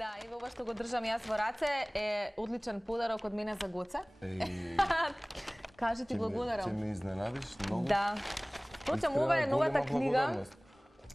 Да, и ова што го држам јас во раце е одличен подарок од мене за Гоце. Кажи ти благодарам. Ќе ме изненадиш многу. Да. Впрочем, ова е новата книга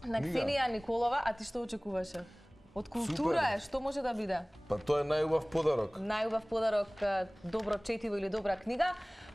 на? Ксенија Николова, а ти што очекуваше? Од култура Супер. е, што може да биде? Па тоа е најубав подарок. Најубав подарок, добро четиво или добра книга.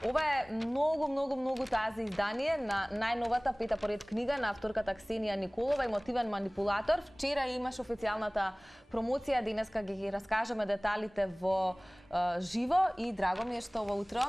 Ова е многу, многу, многу тази издание на најновата пета поред книга на авторката Ксенија Николова, Емотивен манипулатор. Вчера имаш официјалната промоција, денеска ги ги раскажеме деталите во е, живо и драго ми е што во утро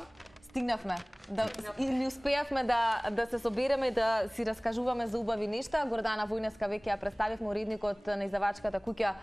стигнавме да или успеавме да да се собереме и да си раскажуваме за убави нешта. Гордана Војнеска веќе ја представивме уредникот на издавачката куќа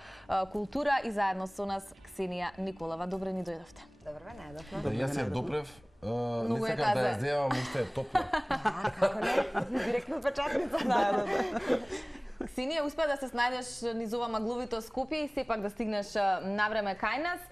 Култура и заедно со нас Ксенија Николова. Добре ни дојдовте. Добро ве најдовме. Да, јас ја допрев, а, Многу не е сакам да ја земам, уште е топла. А, како не? Директно печатница. Да, Синија успеа да се снајдеш низ ова магловито скупи и сепак да стигнеш на време кај нас.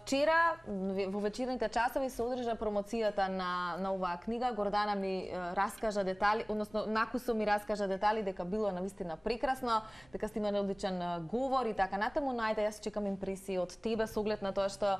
Вчера во вечерните часови се одржа промоцијата на на оваа книга. Гордана ми раскажа детали, односно накусо ми раскажа детали дека било навистина прекрасно, дека сте имале одличен говор и така натаму, најде јас чекам импресии од тебе со оглед на тоа што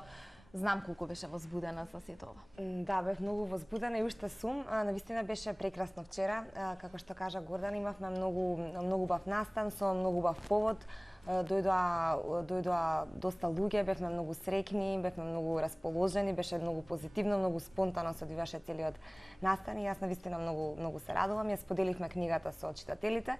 знам колку беше возбудена за сето ова. Да, бев многу возбудена и уште сум. А, Навистина беше прекрасно вчера. А, Како што кажа Гордан, имавме многу многу бав настан со многу бав повод. Дојдоа дојдоа доста луѓе, бевме многу среќни, бевме многу расположени, беше многу позитивно, многу спонтано се одвиваше целиот настан и јас навистина многу многу се радувам. Ја споделивме книгата со читателите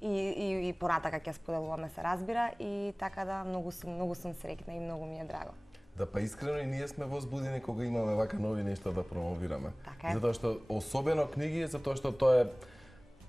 и, и, и понатака ќе ја споделуваме се разбира и така да многу сум многу сум среќна и многу ми е драго. Да, па искрено и ние сме возбудени кога имаме вака нови нешта да промовираме. Така е. Затоа што особено книги, затоа што тоа е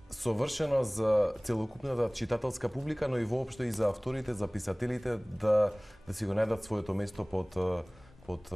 совршено за целокупната читателска публика, но и воопшто и за авторите, за писателите да да си го најдат своето место под е, под е,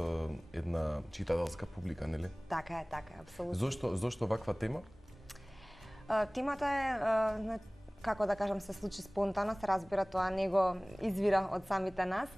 една читателска публика, нели? Така е, така е, апсолутно. Зошто зошто ваква тема? А, Темата е, а, како да кажам, се случи спонтано, се разбира тоа не го извира од самите нас.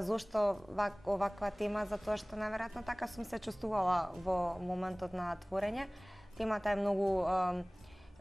Зошто вак, оваква тема? Затоа што наверојатно така сум се чувствувала во моментот на творење. Темата е многу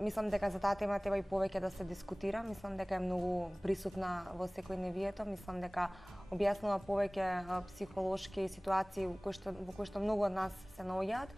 Мислам дека за таа тема треба и повеќе да се дискутира. Мислам дека е многу присутна во секој невието. Мислам дека објаснува повеќе психолошки ситуации во кои што, во кои што многу од нас се наоѓаат.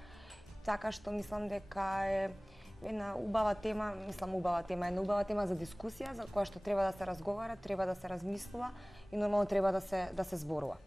Така што мислам дека е една убава тема, мислам убава тема, една убава тема за дискусија за која што треба да се разговара, треба да се размислува и нормално треба да се да се зборува.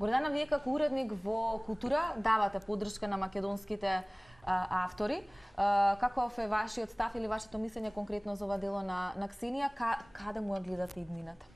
Гордана, вие како уредник во култура давате поддршка на македонските а, автори. А, каков е вашиот став или вашето мислење конкретно за ова дело на, на Ксенија? Ка, каде му ја гледате иднината?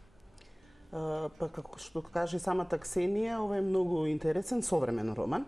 А, па како што каже самата Ксенија, ова е многу интересен современ роман.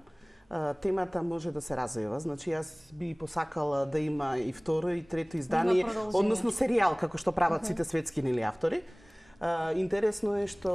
Темата може да се развива, значи јас би посакала да има и второ и трето издание, односно серијал како што прават сите светски нели автори. Интересно е што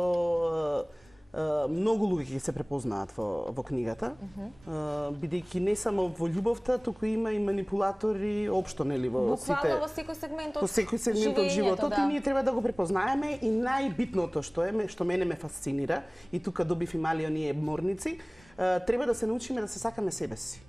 многу луѓе ќе се препознаат во, во книгата, а, бидејќи не само во љубовта, туку има и манипулатори општо нели во сите Буквално во секој сегмент од секој сегмент од животот да. и ние треба да го препознаеме и најбитното што е што мене ме фасцинира и тука добив и мали оние морници, треба да се научиме да се сакаме себе си.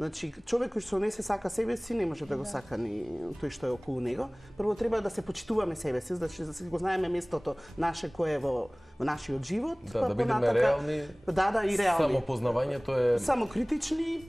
Значи, човек кој што не се сака себе си, не може да го сака ни тој што е околу него. Прво треба да се почитуваме себе си, значи да се го знаеме местото наше кое е во, во нашиот живот. Да, па да бидеме понатака- реални. Да, да, и реални. Самопознавањето е самокритични, е,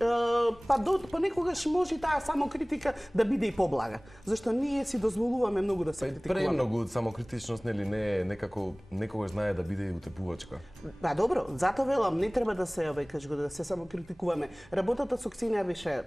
па до понекогаш може и таа самокритика да биде и поблага. Зашто ние си дозволуваме многу да се Па критикуваме. премногу самокритичност нели не е некако некогаш знае да биде и утепувачка. Па добро, затоа велам, не треба да се, овај кажи го, да се самокритикуваме. Работата со Ксенија беше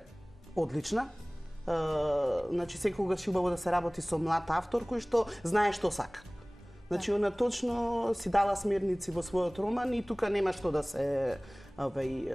одлична. Е, значи секогаш убаво да се работи со млад автор кој што знае што сака. Значи она точно си дала смерници во својот роман и тука нема што да се овај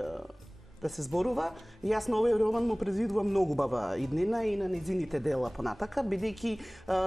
да се зборува. Јас на овој роман му предвидувам многу бава иднина и на незините дела понатака, бидејќи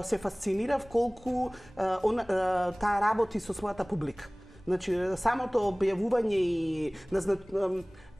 се фасцинирав колку она, таа работи со својата публика. Значи, самото објавување и назна...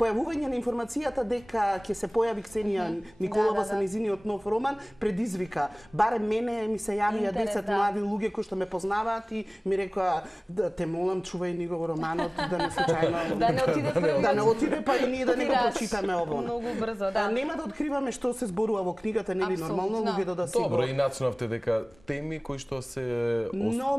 појавување на информацијата дека ќе се појави Ксенија Николова Да, да, со да. незиниот нов роман предизвика. Барем мене ми се јавија 10 да. млади луѓе кои што ме познаваат и ми рекоа да те молам чувај ни го романот да не случајно Да не отиде првиот. да не отиде па и ние да не го прочитаме ово. Многу брзо, Да. да. Нема да откриваме што се зборува во книгата, нели нормално луѓето да си Добро, и начинавте дека теми кои што се Но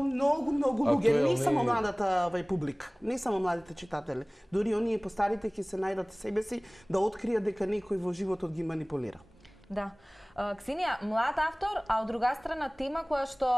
многу, многу луѓе, не само младата вај публика, не само младите читатели. Дури оние постарите ќе се најдат себе си да откријат дека некој во животот ги манипулира. Да. А, Ксенија, млад автор, а од друга страна тема која што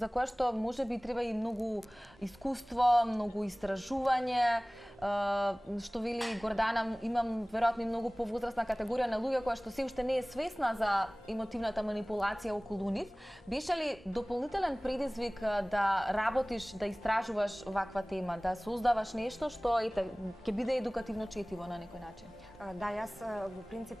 за која што може би треба и многу искуство, многу истражување, што вели Гордана, имам веројатно и многу повозрасна категорија на луѓе која што се уште не е свесна за емотивната манипулација околу нив. Беше ли дополнителен предизвик да работиш, да истражуваш ваква тема, да создаваш нешто што ете ќе биде едукативно четиво на некој начин? Да, јас во принцип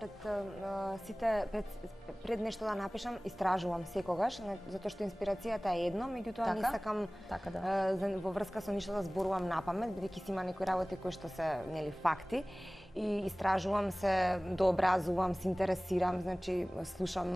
пред сите пред, пред нешто да напишам истражувам секогаш, не- затоа што инспирацијата е едно, меѓутоа не Така? сакам Така да. во врска со ништо да зборувам напамет, бидејќи си има некои работи кои што се нели факти и истражувам се, дообразувам, се интересирам, значи слушам,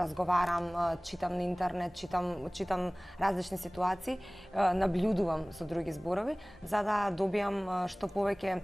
разговарам, читам на интернет, читам читам различни ситуации, наблюдувам со други зборови, за да добијам што повеќе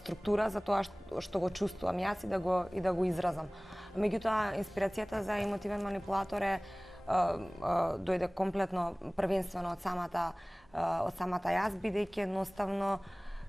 структура за тоа што, го чувствувам јас и да го и да го изразам. Меѓутоа инспирацијата за емотивен манипулатор е дојде комплетно првенствено од самата од самата јас бидејќи едноставно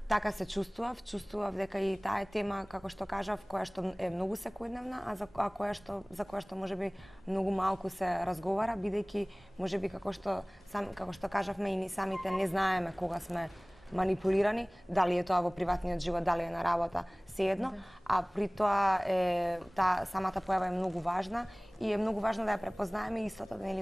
така се чувствував, чувствував дека и таа е тема како што кажав која што е многу секојдневна, а за а која што за која што можеби многу малку се разговара бидејќи можеби како што сам како што кажавме и ни самите не знаеме кога сме манипулирани, дали е тоа во приватниот живот, дали е на работа, сеедно, а при тоа е таа самата појава е многу важна и е многу важно да ја препознаеме и истото нели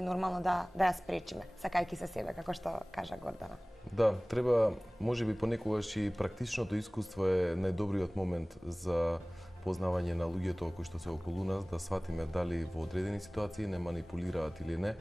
нормално да да ја спречиме, сакајќи се себе како што кажа Гордана. Да, треба, може би понекогаш и практичното искуство е најдобриот момент за познавање на луѓето кои што се околу нас, да сватиме дали во одредени ситуации не манипулираат или не,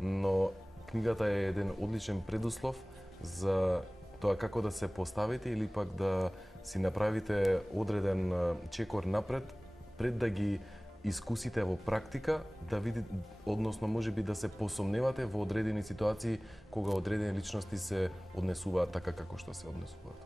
но книгата е еден одличен предуслов за тоа како да се поставите или пак да си направите одреден чекор напред пред да ги искусите во практика, да види, односно може би да се посомневате во одредени ситуации кога одредени личности се однесуваат така како што се однесуваат.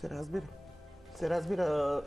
Се разбира. Се разбира,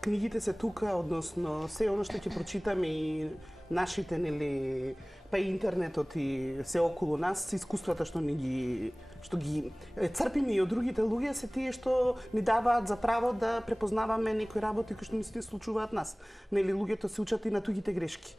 книгите се тука, односно се оно што ќе прочитаме и нашите нели па и интернетот и се околу нас, искуствата што ни ги што ги црпиме и од другите луѓе се тие што ни даваат за право да препознаваме некои работи кои што ни се случуваат нас. Нели луѓето се учат и на тугите грешки.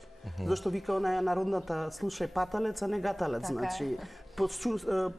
Зошто вика онаја народната слушај паталец, а не гаталец, Така значи е,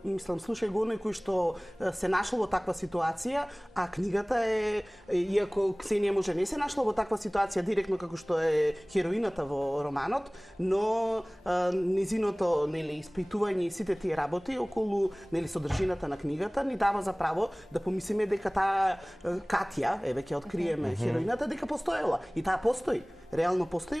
мислам, слушај го оној кој што се нашол во таква ситуација, а книгата е, иако Ксенија може не се нашла во таква ситуација директно како што е хероината во романот, но низиното нели испитување и сите тие работи околу нели содржината на книгата ни дава за право да помислиме дека таа Катја, еве ќе откриеме хероината дека постоела и таа постои. Реално постои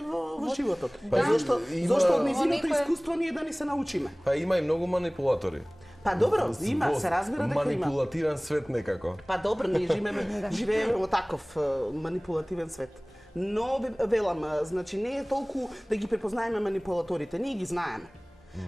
во, во животот. Па и- зошто има- зошто од низиното некој- искуство ние да ни се научиме? Па има и многу манипулатори. Па добро, има, се разбира дека има. Манипулатиран свет некако. Па добро, ние живееме, живееме во таков манипулативен свет. Но ве- велам, значи не е толку да ги препознаеме манипулаторите, ние ги знаеме.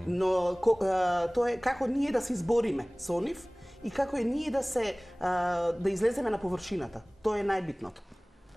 Но ко, е, тоа е како ние да се избориме со нив и како е ние да се е, да излеземе на површината. Тоа е најбитното.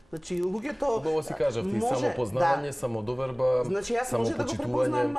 Значи луѓето Убаво си кажавте, и може, самопознавање, да. самодоверба, Значи јас може да го препознам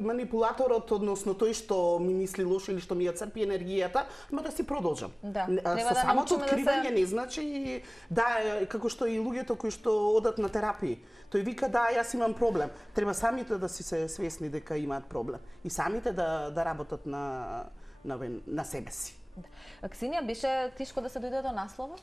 манипулаторот, односно тој што ми мисли лошо или што ми ја црпи енергијата, ма да си продолжам. Да, а, треба Со да самото да откривање се- не значи да, како што и луѓето кои што одат на терапии. Тој вика да, јас имам проблем. Треба самите да си се свесни дека имаат проблем и самите да да работат на на, на, себе си. Ксенија, беше тешко да се дојде до насловот?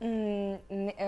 Не,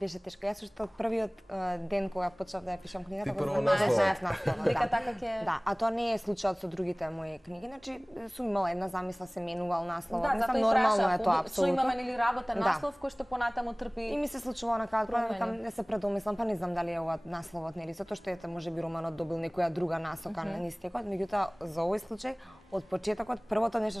беше тешко. Јас уште од првиот ден кога почнав да ја пишам книгата, го знаев, наслов. знаев насловот, Дека да. така ќе- Да, а тоа не е случајот со другите мои книги, значи сум имала една замисла, се менувал насловот. Да, и нормално прашав, е тоа апсолутно. имаме нели работен Да. наслов кој што понатаму трпи И ми се случува на крајот, па не се предомислам, па не знам дали е ова насловот нели, затоа што ете можеби романот добил некоја друга насока mm -hmm. на истекот, меѓутоа за овој случај од почетокот првото нешто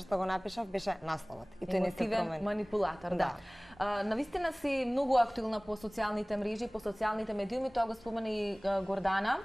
што го напишав беше насловот и тој не се промени. манипулатор, да. Да. Навистина си многу актуелна по социјалните мрежи, по социјалните медиуми, тоа го спомена и Гордана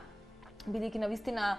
бидејќи навистина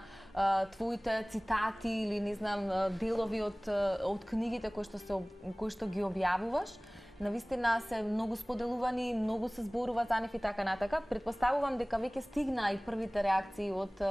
твоите цитати или не знам делови од од книгите кои што се кои што ги објавуваш, навистина се многу споделувани, многу се зборува за нив и така натака. Предпоставувам дека веќе стигна и првите реакции од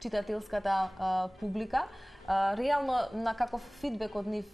читателската публика. Реално на каков фидбек од нив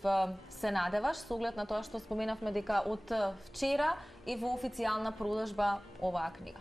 се надеваш со оглед на тоа што споменавме дека од вчера е во официјална продажба оваа книга.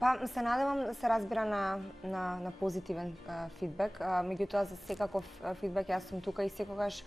Па се надевам да се разбира на на на позитивен а, фидбек, а, меѓутоа за секаков фидбек јас сум тука и секогаш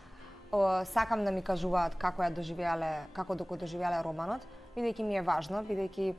о, сакам да ми кажуваат како ја доживеале, како доко доживеале романот, бидејќи ми е важно, бидејќи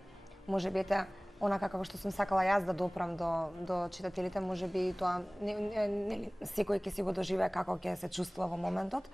може би ете онака како што сум сакала јас да допрам до до читателите, може би тоа не, не, не, секој ќе си го доживее како ќе се чувствува во моментот.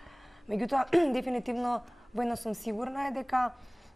Меѓутоа дефинитивно во едно сум сигурна е дека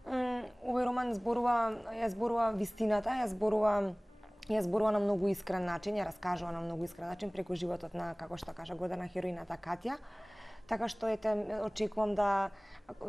овој роман зборува, ја зборува вистината, ја зборува ја зборува на многу искрен начин, ја раскажува на многу искрен начин преку животот на како што кажа Годена хероината Катја. Така што ете очекувам да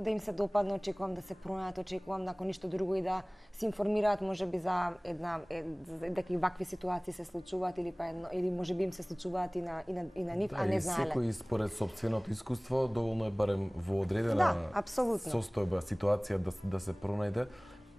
да им се допадне, очекувам да се пронајат, очекувам да ако ништо друго и да се информираат можеби за една е, дека и вакви ситуации се случуваат или па едно или можеби им се случуваат и на и на, и на нив, а Да, не и знаеле. секој според собственото искуство доволно е барем во одредена Да, апсолутно. состојба, ситуација да, да се пронајде,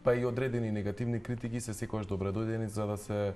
па и одредени негативни критики се секогаш добре дојдени за да се е,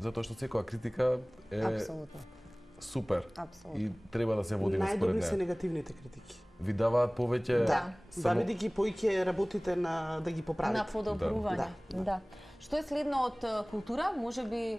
затоа што секоја критика е Апсолутно. Супер Апсолутно. и треба да се водиме според Најдобри се негативните критики. Ви даваат повеќе Да, да само бидејќи поиќе работите на да ги на поправите. подобрување. Да, Да, да. Што е следно од култура? Може би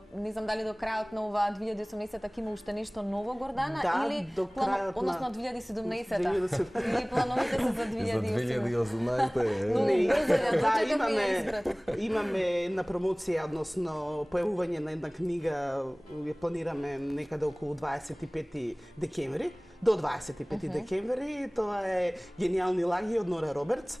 не знам дали до крајот на ова 2018-та ќе има уште нешто ново Гордана Да, или до крајот на- односно 2017-та 2017. или плановите се за за 2018 2018 Многу е. Не, да, имаме, имаме една промоција, односно појавување на една книга, ја планираме некаде околу 25 декември, до 25 декември, тоа е Гениални лаги од Нора Робертс.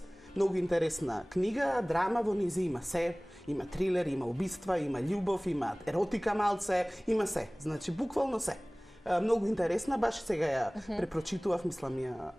Многу интересна книга, драма, во низ има се, има трилер, има убиства, има љубов, има еротика малце, има се. Значи, буквално се. Многу интересна, баш сега ја препрочитував, мислам ја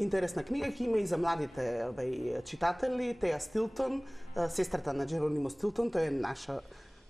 интересна книга ќе има и за младите овај читатели, Теја Стилтон, сестрата на Джеронимо Стилтон, тоа е наша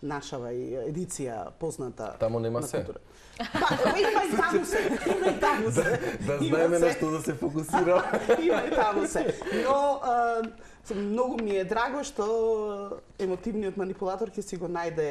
наша овај едиција позната Таму нема се. Па, има и таму се, има и таму се. Да Има знаеме на што да се фокусира. има и таму се. Но а, многу ми е драго што емотивниот манипулатор ќе си го најде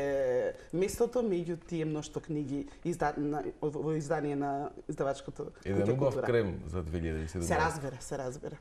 местото меѓу тие мношто книги изда, на, во издание на издавачкото Еден убав крем за 2017. Се разбира, се разбира.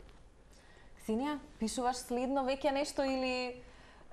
Ксенија, пишуваш следно веќе нешто или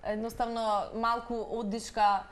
едноставно малку оддишка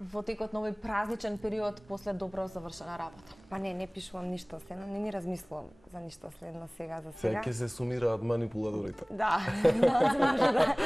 во текот на овој празничен период после добро завршена работа? Па не, не пишувам ништо следно, не ни размислувам за ништо следно сега за Сега сега. ќе се сумираат манипулаторите. Да, може да.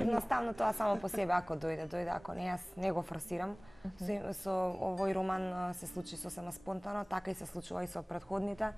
Едноставно тоа само по себе ако дојде, дојде, ако не јас не го форсирам. Со, со овој роман се случи сосема спонтано, така и се случува и со предходните.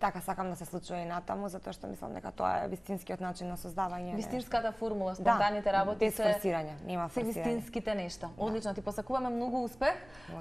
Така сакам да се случува и натаму, затоа што мислам дека тоа е вистинскиот начин на создавање. Вистинската формула, спонтаните работи без се форсирање, нема се форсирање. вистинските нешта. Одлично, ти посакуваме многу успех.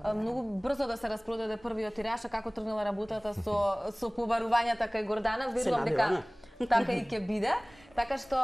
А, Многу брзо да се распродаде првиот тираж, а како тргнала работата со со побарувањата кај Гордана, верувам дека така и ќе биде. Така што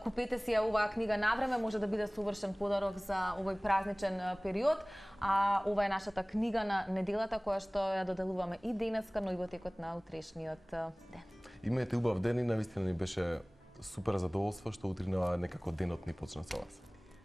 купете си ја оваа книга на време, може да биде совршен подарок за овој празничен период. А ова е нашата книга на неделата која што ја доделуваме и денеска, но и во текот на утрешниот ден. Имајте убав ден и навистина ни беше супер задоволство што утрина некако денот ни почна со вас.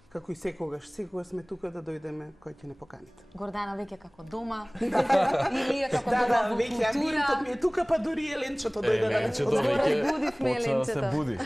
Како и секогаш, секогаш сме тука да дојдеме кој ќе не поканите. Гордана веќе како дома, Илија како Да, дома да, во веќе култура. амбиентот ми е тука, па дури Еленчето дојде да Еленчето Зборот веќе будивме, да се Еленчето. буди.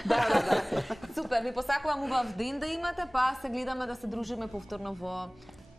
Супер, ви посакувам убав ден да имате, па се гледаме да се дружиме повторно во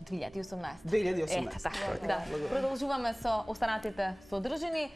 2018. 2018. Ете така. Да. Продолжуваме со останатите содржини.